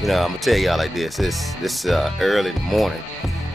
You know, I'm gonna tell y'all like this. This this uh, early in the morning,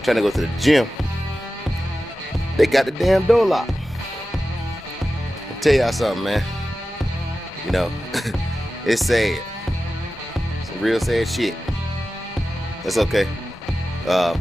trying to go to the gym. They got the damn door locked. I'll tell y'all something, man. You know, it's sad. Some real sad shit. That's okay. Uh,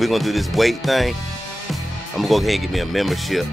we're gonna do this weight thing. I'm gonna go ahead and get me a membership,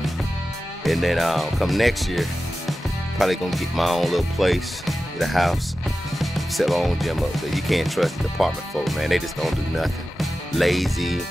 and then uh, come next year, probably gonna get my own little place, get a house, set my own gym up. But you can't trust the department folk, man. They just don't do nothing. Lazy,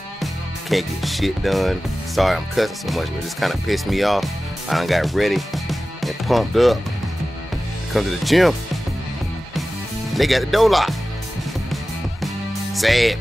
can't get shit done. Sorry, I'm cussing so much, but it just kind of pissed me off. I done got ready and pumped up come to the gym. They got the door locked. Sad.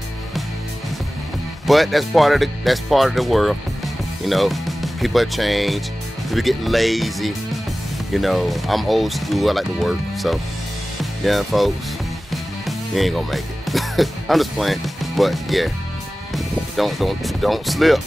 But that's part of the that's part of the world. You know, people have changed. People get lazy. You know, I'm old school. I like to work. So, young folks, you ain't gonna make it. I'm just playing. But yeah, don't don't don't slip.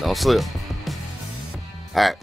Don't slip. All right.